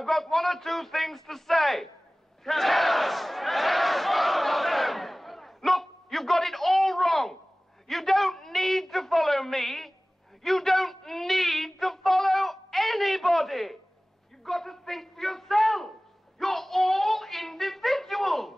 I've got one or two things to say. Tell us! Tell us them! Look, you've got it all wrong. You don't need to follow me. You don't need to follow anybody. You've got to think for yourselves. You're all individuals.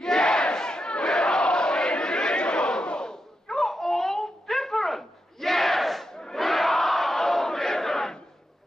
Yes, we're all individuals. You're all different. Yes, we are all different.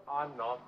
I'm not.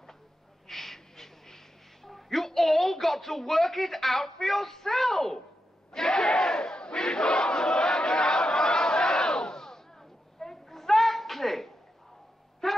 to work it out for yourself. Yes, we've got to work it out for ourselves. Exactly. Tell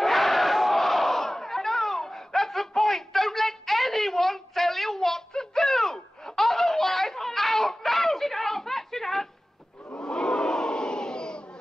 No, that's the point. Don't let anyone tell you what to do. Otherwise, out, no. That's it out, that's it out.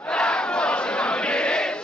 That wasn't a minute.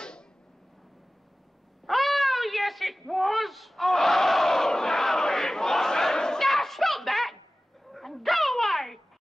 Oh, yes, it was. Oh.